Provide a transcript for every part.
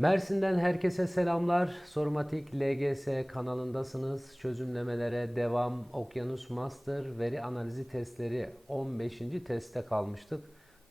Mersin'den herkese selamlar. Sorumatik LGS kanalındasınız. Çözümlemelere devam. Okyanus Master veri analizi testleri 15. teste kalmıştık.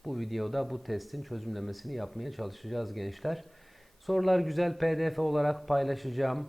Bu videoda bu testin çözümlemesini yapmaya çalışacağız gençler. Sorular güzel PDF olarak paylaşacağım.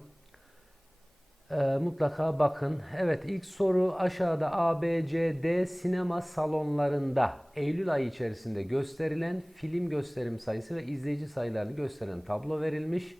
Ee, mutlaka bakın. Evet ilk soru aşağıda A, B, C, D sinema salonlarında Eylül ayı içerisinde gösterilen film gösterim sayısı ve izleyici sayılarını gösteren tablo verilmiş.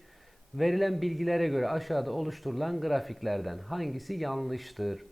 Verilen bilgilere göre aşağıda oluşturulan grafiklerden hangisi yanlıştır?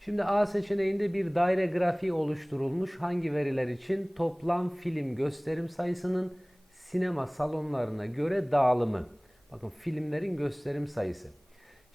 Şimdi A seçeneğinde bir daire grafiği oluşturulmuş. Hangi veriler için? Toplam film gösterim sayısının sinema salonlarına göre dağılımı. Bakın filmlerin gösterim sayısı.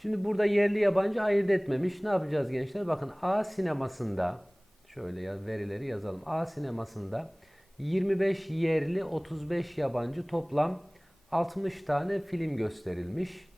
Şimdi burada yerli yabancı ayırt etmemiş. Ne yapacağız gençler? Bakın A sinemasında şöyle ya verileri yazalım. A sinemasında 25 yerli 35 yabancı toplam 60 tane film gösterilmiş.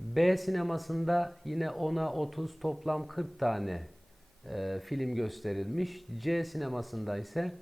B sinemasında yine 10'a 30 toplam 40 tane e, film gösterilmiş. C sinemasında ise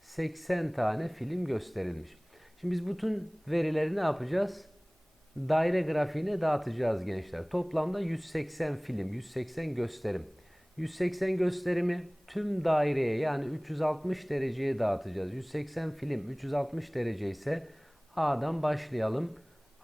80 tane film gösterilmiş. Şimdi biz bütün verileri ne yapacağız? Daire grafiğine dağıtacağız gençler. Toplamda 180 film, 180 gösterim. 180 gösterimi tüm daireye yani 360 dereceye dağıtacağız. 180 film 360 derece ise A'dan başlayalım.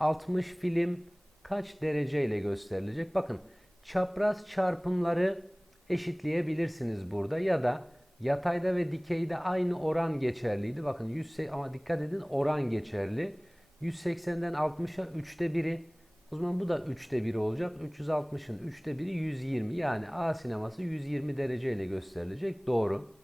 60 film kaç derece ile gösterilecek? Bakın çapraz çarpımları eşitleyebilirsiniz burada ya da yatayda ve dikeyde aynı oran geçerliydi. Bakın 100 ama dikkat edin oran geçerli. 180'den 60'a 3'te 1'i. O zaman bu da 3'te 1 olacak. 360'ın 3'te 1'i 120. Yani A sineması 120 derece ile gösterilecek. Doğru.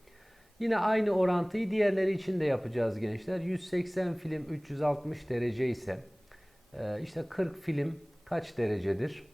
Yine aynı orantıyı diğerleri için de yapacağız gençler. 180 film 360 derece ise e, işte 40 film kaç derecedir?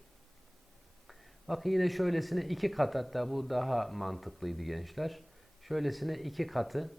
Bakın yine şöylesine iki kat hatta bu daha mantıklıydı gençler. Şöylesine iki katı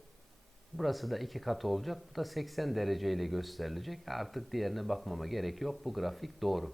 Burası da iki katı olacak. Bu da 80 derece ile gösterilecek. Artık diğerine bakmama gerek yok. Bu grafik doğru.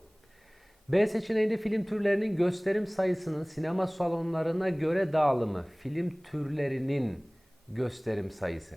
B seçeneğinde film türlerinin gösterim sayısının sinema salonlarına göre dağılımı. Film türlerinin gösterim sayısı.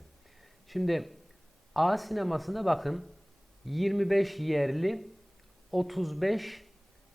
Şimdi A sinemasına bakın. 25 yerli 35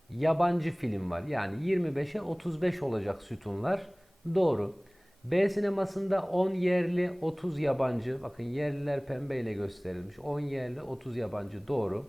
yabancı film var. Yani 25'e 35 olacak sütunlar. Doğru. B sinemasında 10 yerli 30 yabancı. Bakın yerliler pembeyle gösterilmiş. 10 yerli 30 yabancı doğru.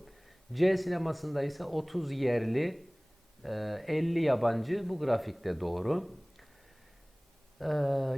C sinemasında ise 30 yerli 50 yabancı. Bu grafikte doğru.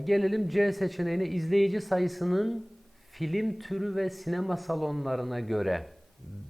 Gelelim C seçeneğine. izleyici sayısının film türü ve sinema salonlarına göre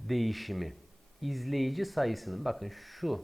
değişimi. İzleyici sayısının bakın şu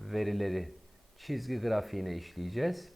verileri çizgi grafiğine işleyeceğiz.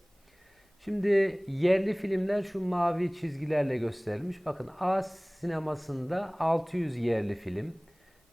Şimdi yerli filmler şu mavi çizgilerle gösterilmiş. Bakın A sinemasında 600 yerli film.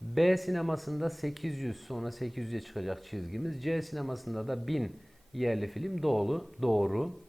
B sinemasında 800 sonra 800'e çıkacak çizgimiz. C sinemasında da 1000 yerli film doğru. doğru.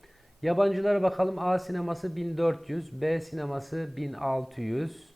Yabancılara bakalım. A sineması 1400, B sineması 1600,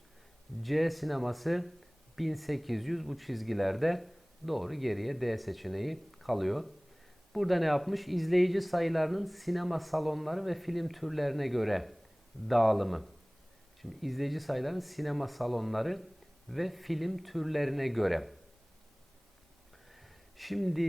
C sineması 1800 bu çizgilerde doğru geriye D seçeneği kalıyor. Burada ne yapmış? İzleyici sayılarının sinema salonları ve film türlerine göre dağılımı. Şimdi izleyici sayılarının sinema salonları ve film türlerine göre. Şimdi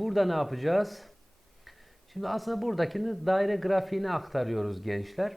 burada ne yapacağız? Şimdi aslında buradakini daire grafiğine aktarıyoruz gençler.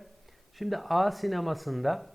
Şimdi A sinemasında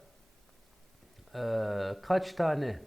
e, kaç tane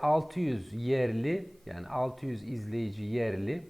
600 yerli yani 600 izleyici yerli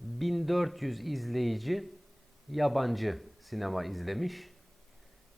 1400 izleyici yabancı sinema izlemiş.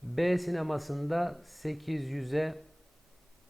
B sinemasında 800'e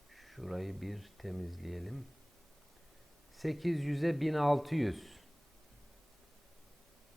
şurayı bir temizleyelim. 800'e 1600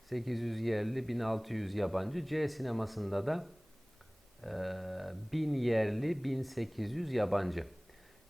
800 yerli 1600 yabancı. C sinemasında da e, 1000 yerli 1800 yabancı.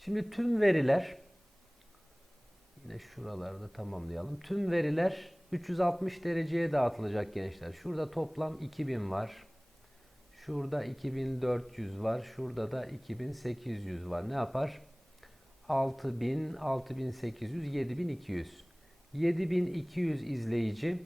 Şimdi tüm veriler yine şuralarda tamamlayalım. Tüm veriler 360 dereceye dağıtılacak gençler. Şurada toplam 2000 var. Şurada 2400 var. Şurada da 2800 var. Ne yapar? 6000, 6800, 7200. 7200 izleyici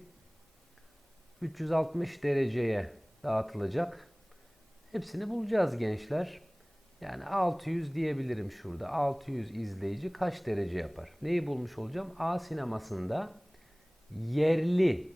360 dereceye dağıtılacak. Hepsini bulacağız gençler. Yani 600 diyebilirim şurada. 600 izleyici kaç derece yapar? Neyi bulmuş olacağım? A sinemasında yerli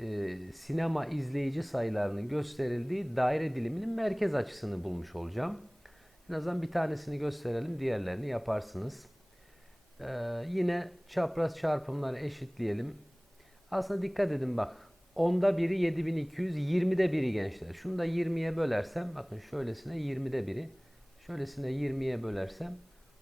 e, sinema izleyici sayılarının gösterildiği daire diliminin merkez açısını bulmuş olacağım. En azından bir tanesini gösterelim, diğerlerini yaparsınız. Ee, yine çapraz çarpımları eşitleyelim. Aslında dikkat edin bak. 10'da biri 7200, 20'de biri gençler. Şunu da 20'ye bölersem, bakın şöylesine 20'de biri, şöylesine 20'ye bölersem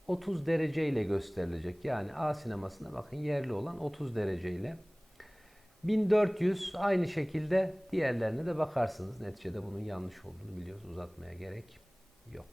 30 derece ile gösterilecek. Yani A sinemasında bakın yerli olan 30 derece ile. 1400 aynı şekilde diğerlerine de bakarsınız. Neticede bunun yanlış olduğunu biliyoruz. Uzatmaya gerek yok.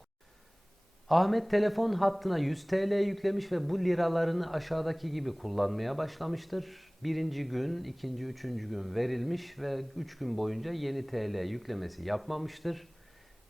Ahmet telefon hattına 100 TL yüklemiş ve bu liralarını aşağıdaki gibi kullanmaya başlamıştır. Birinci gün, ikinci, üçüncü gün verilmiş ve 3 gün boyunca yeni TL yüklemesi yapmamıştır.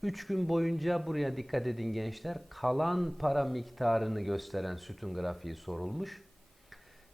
3 gün boyunca buraya dikkat edin gençler. Kalan para miktarını gösteren sütun grafiği sorulmuş.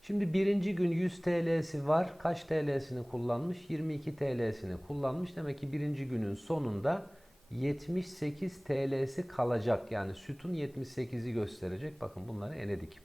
Şimdi birinci gün 100 TL'si var. Kaç TL'sini kullanmış? 22 TL'sini kullanmış. Demek ki birinci günün sonunda 78 TL'si kalacak. Yani sütun 78'i gösterecek. Bakın bunları eledik.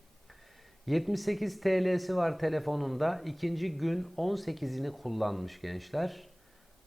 78 TL'si var telefonunda. İkinci gün 18'ini kullanmış gençler.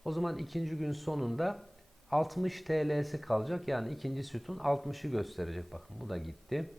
O zaman ikinci gün sonunda 60 TL'si kalacak. Yani ikinci sütun 60'ı gösterecek. Bakın bu da gitti.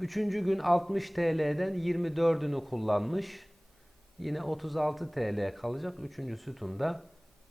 Üçüncü gün 60 TL'den 24'ünü kullanmış. Yine 36 TL kalacak. Üçüncü sütunda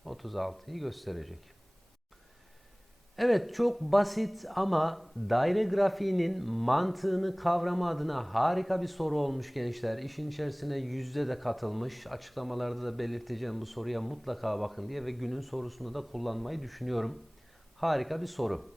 36'yı gösterecek. Evet çok basit ama daire grafiğinin mantığını kavrama adına harika bir soru olmuş gençler. İşin içerisine yüzde de katılmış. Açıklamalarda da belirteceğim bu soruya mutlaka bakın diye ve günün sorusunda da kullanmayı düşünüyorum. Harika bir soru.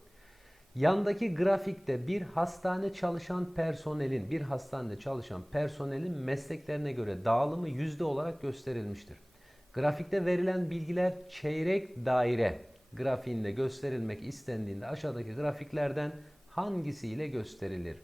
Yandaki grafikte bir hastane çalışan personelin, bir hastanede çalışan personelin mesleklerine göre dağılımı yüzde olarak gösterilmiştir. Grafikte verilen bilgiler çeyrek daire grafiğinde gösterilmek istendiğinde aşağıdaki grafiklerden hangisiyle gösterilir?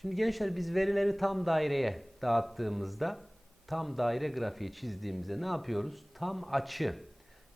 Şimdi gençler biz verileri tam daireye dağıttığımızda tam daire grafiği çizdiğimizde ne yapıyoruz? Tam açı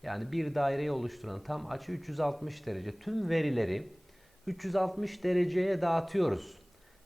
yani bir daireyi oluşturan tam açı 360 derece. Tüm verileri 360 dereceye dağıtıyoruz.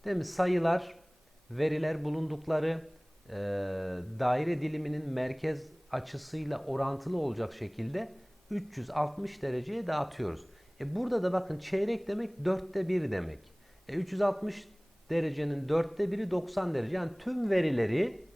Değil mi? Sayılar, veriler bulundukları e, daire diliminin merkez açısıyla orantılı olacak şekilde 360 dereceye dağıtıyoruz. E burada da bakın çeyrek demek dörtte bir demek. E 360 derecenin dörtte biri 90 derece. Yani tüm verileri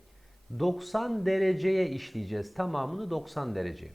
90 dereceye işleyeceğiz. Tamamını 90 derece.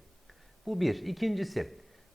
Bu bir. İkincisi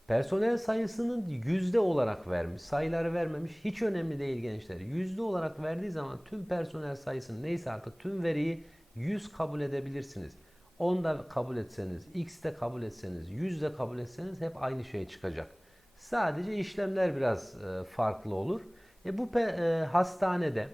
personel sayısının yüzde olarak vermiş. Sayıları vermemiş. Hiç önemli değil gençler. Yüzde olarak verdiği zaman tüm personel sayısını neyse artık tüm veriyi 100 kabul edebilirsiniz. 10 da kabul etseniz, x de kabul etseniz, 100 de kabul etseniz hep aynı şey çıkacak. Sadece işlemler biraz e, farklı olur. E bu e, hastanede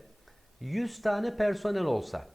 100 tane personel olsa,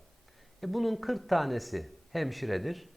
e bunun 40 tanesi hemşiredir,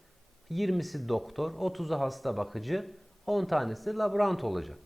20'si doktor, 30'u hasta bakıcı, 10 tanesi laborant olacak.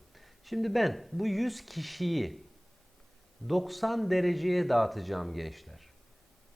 Şimdi ben bu 100 kişiyi 90 dereceye dağıtacağım gençler.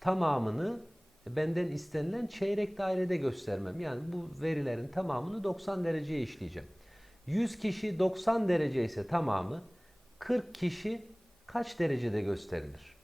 Tamamını benden istenilen çeyrek dairede göstermem. Yani bu verilerin tamamını 90 dereceye işleyeceğim. 100 kişi 90 derece ise tamamı 40 kişi kaç derecede gösterilir?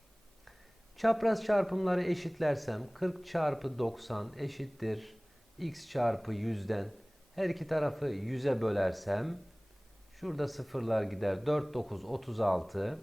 Çapraz çarpımları eşitlersem 40 çarpı 90 eşittir x çarpı 100'den her iki tarafı 100'e bölersem şurada sıfırlar gider 4 9 36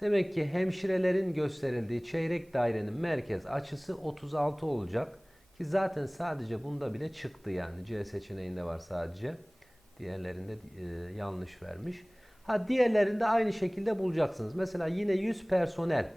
Demek ki hemşirelerin gösterildiği çeyrek dairenin merkez açısı 36 olacak. Ki zaten sadece bunda bile çıktı yani. C seçeneğinde var sadece. Diğerlerinde e, yanlış vermiş. Ha diğerlerinde aynı şekilde bulacaksınız. Mesela yine 100 personel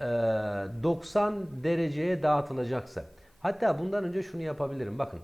e, 90 dereceye dağıtılacaksa. Hatta bundan önce şunu yapabilirim. Bakın.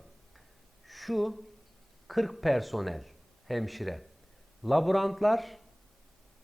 Şu 40 personel hemşire. Laborantlar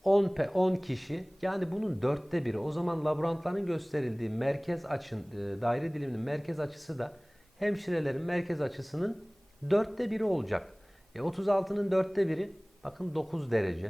10, 10 kişi yani bunun dörtte biri. O zaman laborantların gösterildiği merkez açın, e, daire diliminin merkez açısı da hemşirelerin merkez açısının dörtte biri olacak. E 36'nın dörtte biri bakın 9 derece.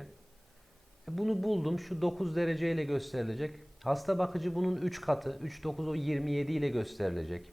E bunu buldum. Şu 9 derece ile gösterilecek. Hasta bakıcı bunun 3 katı. 3 9 o 27 ile gösterilecek.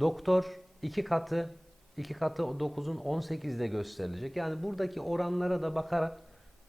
Doktor 2 katı 2 katı 9'un 18 ile gösterilecek. Yani buradaki oranlara da bakarak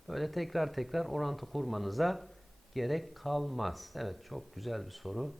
Böyle tekrar tekrar orantı kurmanıza gerek kalmaz. Evet çok güzel bir soru.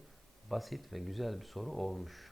Basit ve güzel bir soru olmuş.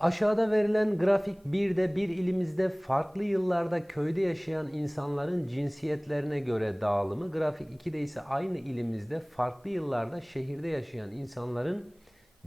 Aşağıda verilen grafik 1'de bir ilimizde farklı yıllarda köyde yaşayan insanların cinsiyetlerine göre dağılımı, grafik 2'de ise aynı ilimizde farklı yıllarda şehirde yaşayan insanların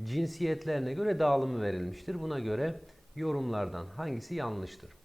cinsiyetlerine göre dağılımı verilmiştir. Buna göre yorumlardan hangisi yanlıştır?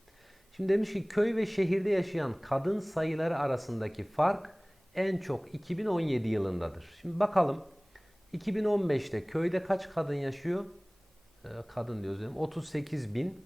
Şimdi demiş ki köy ve şehirde yaşayan kadın sayıları arasındaki fark en çok 2017 yılındadır. Şimdi bakalım 2015'te köyde kaç kadın yaşıyor? Ee, kadın diyoruz diyelim. 38 bin.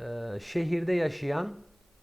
Ee, şehirde yaşayan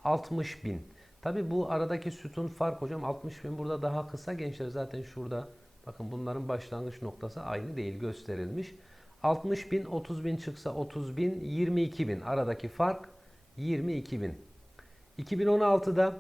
60 bin. Tabi bu aradaki sütun fark hocam 60 bin burada daha kısa gençler zaten şurada. Bakın bunların başlangıç noktası aynı değil gösterilmiş. 60 bin 30 bin çıksa 30 bin 22 bin aradaki fark 22 bin. 2016'da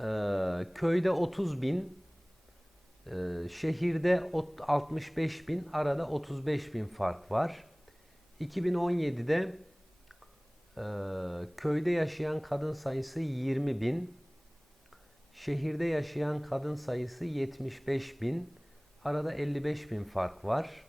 e, köyde 30 bin ee, şehirde 65 bin, arada 35 bin fark var. 2017'de e, köyde yaşayan kadın sayısı 20 bin, şehirde yaşayan kadın sayısı 75 bin, arada 55 bin fark var.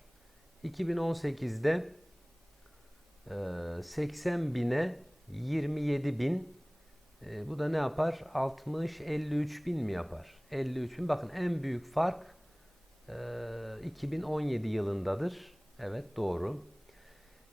2018'de e, 80 bine 27 bin, e, bu da ne yapar? 60-53 bin mi yapar? 53 bin. Bakın en büyük fark e, 2017 yılındadır. Evet doğru.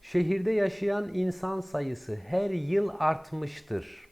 Şehirde yaşayan insan sayısı her yıl artmıştır.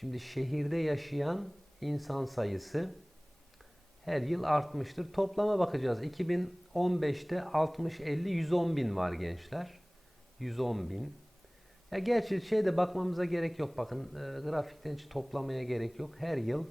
Şimdi şehirde yaşayan insan sayısı her yıl artmıştır. Toplama bakacağız. 2015'te 60, 50, 110 bin var gençler. 110 bin. Ya gerçi şeyde bakmamıza gerek yok. Bakın e, grafikten hiç toplamaya gerek yok. Her yıl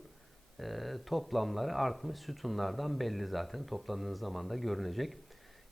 e, toplamları artmış sütunlardan belli zaten. Topladığınız zaman da görünecek.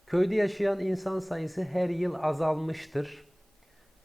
Köyde yaşayan insan sayısı her yıl azalmıştır.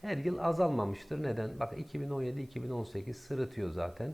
Her yıl azalmamıştır. Neden? Bak 2017-2018 sırıtıyor zaten.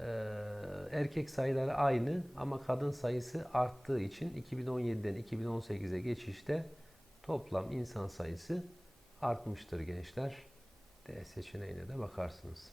Ee, erkek sayıları aynı ama kadın sayısı arttığı için 2017'den 2018'e geçişte toplam insan sayısı artmıştır gençler. D seçeneğine de bakarsınız.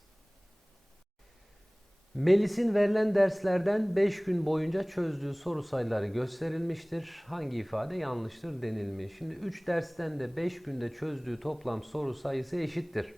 Melis'in verilen derslerden 5 gün boyunca çözdüğü soru sayıları gösterilmiştir. Hangi ifade yanlıştır denilmiş. Şimdi 3 dersten de 5 günde çözdüğü toplam soru sayısı eşittir.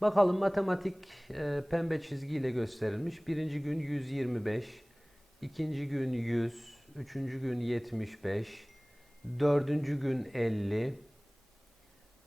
Bakalım matematik e, pembe çizgiyle gösterilmiş. Birinci gün 125, ikinci gün 100, üçüncü gün 75, dördüncü gün 50,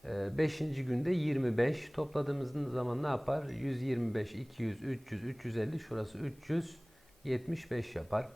ee, beşinci günde 25. Topladığımız zaman ne yapar? 125, 200, 300, 350. Şurası 375 yapar.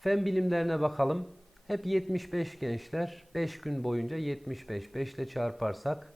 Fen bilimlerine bakalım. Hep 75 gençler. 5 gün boyunca 75. 5 ile çarparsak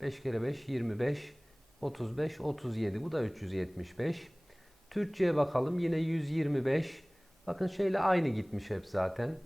5 kere 5 25. 35, 37. Bu da 375. Türkçe'ye bakalım. Yine 125. Bakın şeyle aynı gitmiş hep zaten.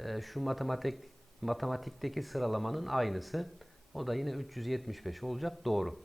Ee, şu matematik matematikteki sıralamanın aynısı. O da yine 375 olacak. Doğru.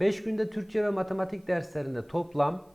5 günde Türkçe ve matematik derslerinde toplam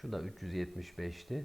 şu da 375'ti.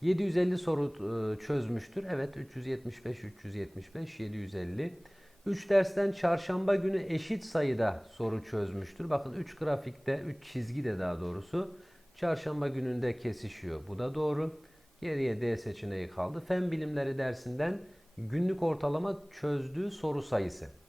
750 soru e, çözmüştür. Evet 375, 375, 750. 3 dersten çarşamba günü eşit sayıda soru çözmüştür. Bakın 3 grafikte, 3 çizgi de daha doğrusu çarşamba gününde kesişiyor. Bu da doğru. Geriye D seçeneği kaldı. Fen bilimleri dersinden günlük ortalama çözdüğü soru sayısı.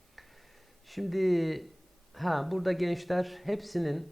Şimdi ha burada gençler hepsinin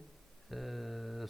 e,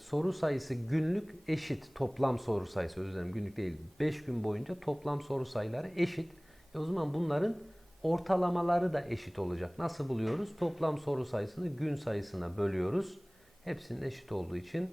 soru sayısı günlük eşit. Toplam soru sayısı özür dilerim günlük değil. 5 gün boyunca toplam soru sayıları eşit. E o zaman bunların ortalamaları da eşit olacak. Nasıl buluyoruz? Toplam soru sayısını gün sayısına bölüyoruz. Hepsinin eşit olduğu için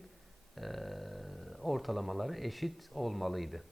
e, ortalamaları eşit olmalıydı.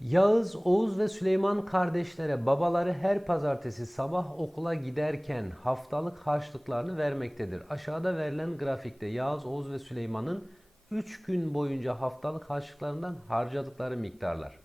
Yağız, Oğuz ve Süleyman kardeşlere babaları her pazartesi sabah okula giderken haftalık harçlıklarını vermektedir. Aşağıda verilen grafikte Yağız, Oğuz ve Süleyman'ın 3 gün boyunca haftalık harçlıklarından harcadıkları miktarlar.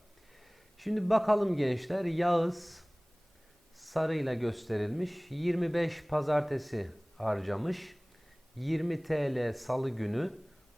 Şimdi bakalım gençler Yağız sarıyla gösterilmiş 25 pazartesi harcamış. 20 TL salı günü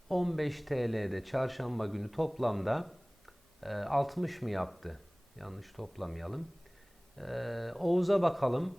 15 TL'de çarşamba günü toplamda 60 ee, mı yaptı? Yanlış toplamayalım. Ee, Oğuz'a bakalım.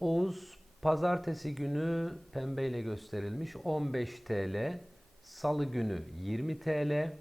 Oğuz pazartesi günü pembeyle gösterilmiş 15 TL. Salı günü 20 TL,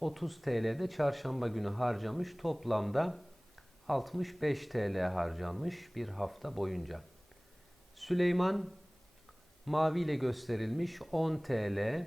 30 TL de çarşamba günü harcamış. Toplamda 65 TL harcanmış bir hafta boyunca. Süleyman mavi ile gösterilmiş 10 TL,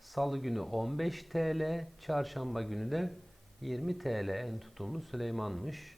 salı günü 15 TL, çarşamba günü de 20 TL en tutumlu Süleyman'mış.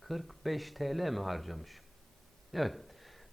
45 TL mi harcamış? Evet.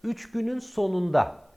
3 günün sonunda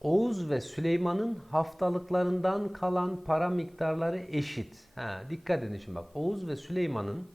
Oğuz ve Süleyman'ın haftalıklarından kalan para miktarları eşit. Ha, dikkat edin şimdi bak. Oğuz ve Süleyman'ın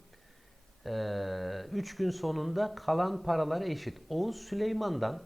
3 gün sonunda kalan paraları eşit. Oğuz Süleyman'dan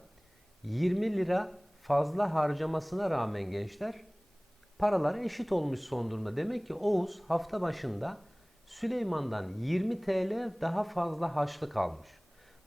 20 lira fazla harcamasına rağmen gençler paraları eşit olmuş son durumda. Demek ki Oğuz hafta başında Süleyman'dan 20 TL daha fazla haçlık almış.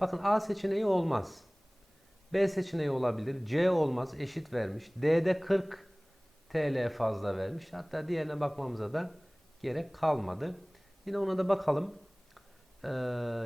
Bakın A seçeneği olmaz. B seçeneği olabilir. C olmaz. Eşit vermiş. D'de 40 TL fazla vermiş. Hatta diğerine bakmamıza da gerek kalmadı. Yine ona da bakalım. Ee,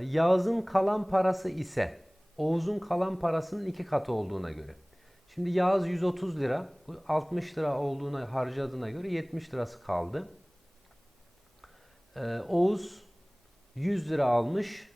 Yağız'ın kalan parası ise Oğuz'un kalan parasının iki katı olduğuna göre. Şimdi Yağız 130 lira, bu 60 lira olduğuna harcadığına göre 70 lirası kaldı. Ee, Oğuz 100 lira almış.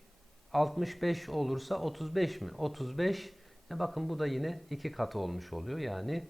65 olursa 35 mi? 35. E bakın bu da yine iki katı olmuş oluyor. Yani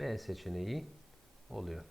B seçeneği oluyor.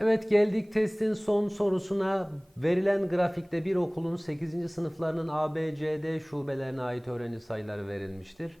Evet geldik testin son sorusuna. Verilen grafikte bir okulun 8. sınıflarının A, B, C, D şubelerine ait öğrenci sayıları verilmiştir.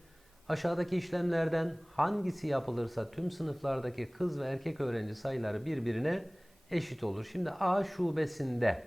Aşağıdaki işlemlerden hangisi yapılırsa tüm sınıflardaki kız ve erkek öğrenci sayıları birbirine eşit olur. Şimdi A şubesinde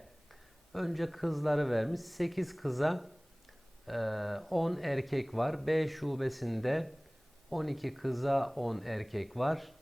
önce kızları vermiş. 8 kıza 10 erkek var. B şubesinde 12 kıza 10 erkek var.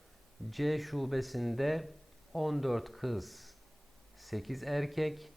C şubesinde 14 kız, 8 erkek.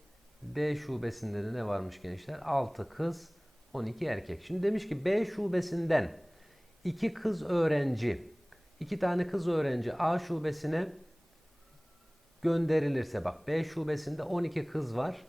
D şubesinde de ne varmış gençler? 6 kız, 12 erkek. Şimdi demiş ki B şubesinden 2 kız öğrenci, 2 tane kız öğrenci A şubesine gönderilirse bak B şubesinde 12 kız var.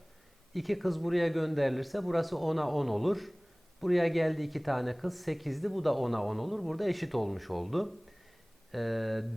2 kız buraya gönderilirse burası 10'a 10 olur. Buraya geldi 2 tane kız 8'di. Bu da 10'a 10 olur. Burada eşit olmuş oldu. Ee,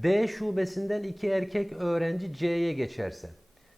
D şubesinden 2 erkek öğrenci C'ye geçerse.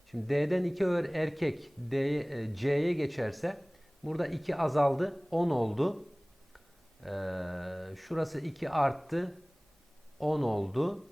Şimdi D'den 2 erkek D, C'ye geçerse burada 2 azaldı 10 oldu. Ee, şurası 2 arttı 10 oldu.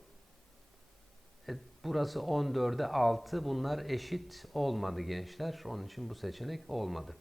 E, burası 14'e 6. Bunlar eşit olmadı gençler. Onun için bu seçenek olmadı.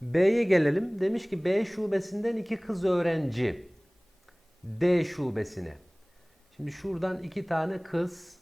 B'ye gelelim. Demiş ki B şubesinden 2 kız öğrenci D şubesine. Şimdi şuradan 2 tane kız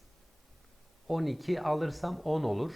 12 alırsam 10 olur.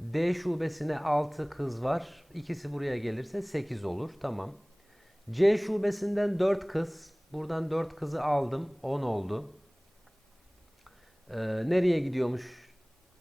D şubesine 6 kız var. İkisi buraya gelirse 8 olur. Tamam. C şubesinden 4 kız. Buradan 4 kızı aldım. 10 oldu. Ee, nereye gidiyormuş?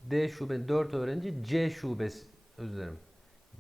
D şube 4 öğrenci C şubesi özür dilerim.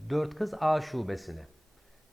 4 kız A şubesine.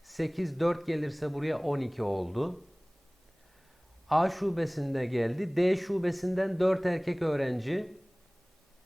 8 4 gelirse buraya 12 oldu. A şubesinde geldi. D şubesinden 4 erkek öğrenci.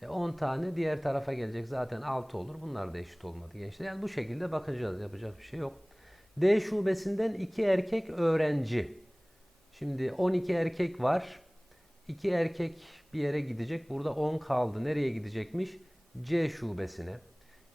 E 10 tane diğer tarafa gelecek. Zaten 6 olur. Bunlar da eşit olmadı gençler. Yani bu şekilde bakacağız. Yapacak bir şey yok. D şubesinden 2 erkek öğrenci. Şimdi 12 erkek var. 2 erkek bir yere gidecek. Burada 10 kaldı. Nereye gidecekmiş? C şubesine.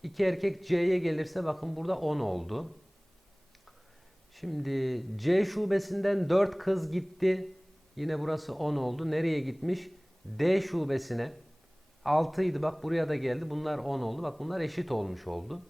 2 erkek C'ye gelirse bakın burada 10 oldu. Şimdi C şubesinden 4 kız gitti. Yine burası 10 oldu. Nereye gitmiş? D şubesine. 6 idi bak buraya da geldi. Bunlar 10 oldu. Bak bunlar eşit olmuş oldu.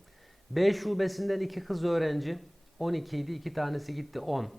B şubesinden 2 kız öğrenci. 12 idi. 2 tanesi gitti 10.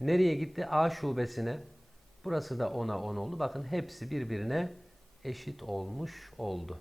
Nereye gitti? A şubesine. Burası da 10'a 10 oldu. Bakın hepsi birbirine eşit olmuş oldu.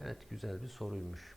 Evet güzel bir soruymuş.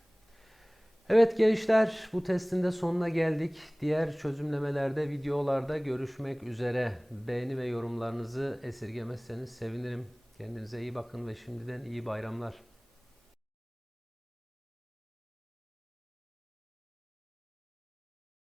Evet gençler bu testin de sonuna geldik. Diğer çözümlemelerde, videolarda görüşmek üzere. Beğeni ve yorumlarınızı esirgemezseniz sevinirim. Kendinize iyi bakın ve şimdiden iyi bayramlar.